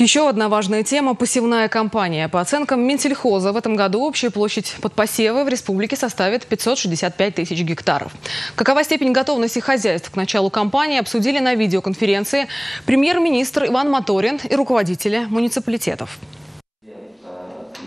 Еще одна важная тема – посевная кампания. По оценкам Минсельхоза, в этом году общая площадь под посевы в республике составит 565 тысяч гектаров. Какова степень готовности хозяйств к началу кампании, обсудили на видеоконференции премьер-министр Иван Моторин и руководители муниципалитетов.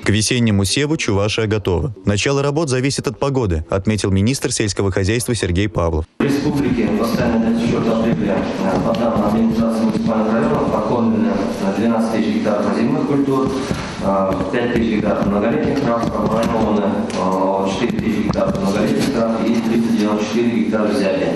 К весеннему севу Чувашия готова. Начало работ зависит от погоды, отметил министр сельского хозяйства Сергей Павлов. В республике постоянно для счета апреля данным 12 тысяч гектаров зимних культур, 5 тысяч гектаров многолетних трав, промановано 4 тысячи гектаров многолетних трав и 394 гектара зябя.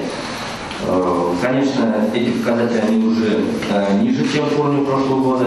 Конечно, эти показатели они уже ниже, чем в уровне прошлого года,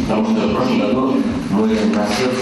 потому что в прошлом году мы на сев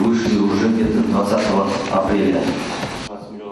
вышли уже где-то 20 апреля.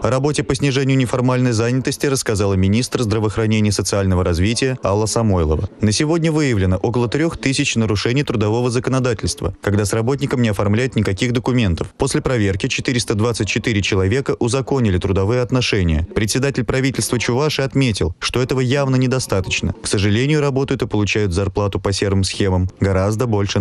О работе по снижению неформальной занятости рассказала министр здравоохранения и социального развития Алла Самойлова. На сегодня выявлено около трех тысяч нарушений трудового законодательства, когда с работником не оформляют никаких документов. После проверки 424 человека узаконили трудовые отношения. Председатель правительства Чуваши отметил, что этого явно недостаточно. К сожалению, работают и получают зарплату по серым схемам гораздо больше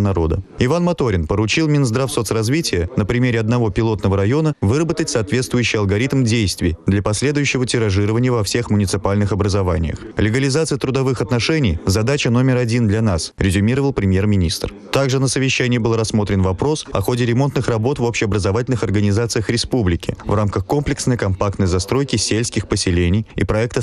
народа. Иван Моторин поручил Минздрав соцразвития на примере одного пилотного района выработать соответствующий алгоритм действий для последующего тиражирования во всех муниципальных образованиях. Легализация трудовых отношений – задача номер один для нас, резюмировал премьер-министр. Также на совещании был рассмотрен вопрос о ходе ремонтных работ в общеобразовательных организациях республики в рамках комплексной компактной застройки сельских поселений и проекта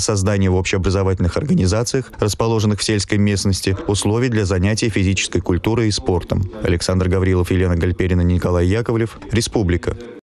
создания в общеобразовательных организациях, расположенных в сельской местности, условий для занятия физической культурой и спортом. Александр Гаврилов, Елена Гальперина, Николай Яковлев. Республика.